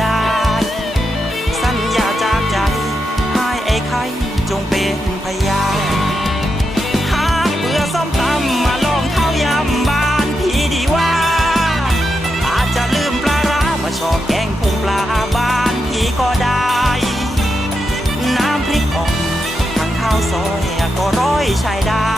ได้ สัญญาจากใจ ให้ไอ้ไข่จงเป็นพยานหากเบื่อส้มตำมาลองข้าวยำบ้านพี่ดีว่า อาจจะลืมปลาร้ามาชอบแกงพุงปลาบ้านพี่ก็ได้ น้ำพริกอ่องทั้งข้าวซอยก็ร้อยใช้ได้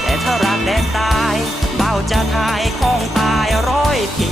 แต่ถ้ารักแดนตาย เบาจะทายของตายร้อยที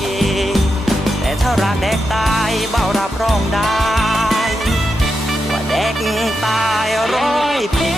ตายร้อยปี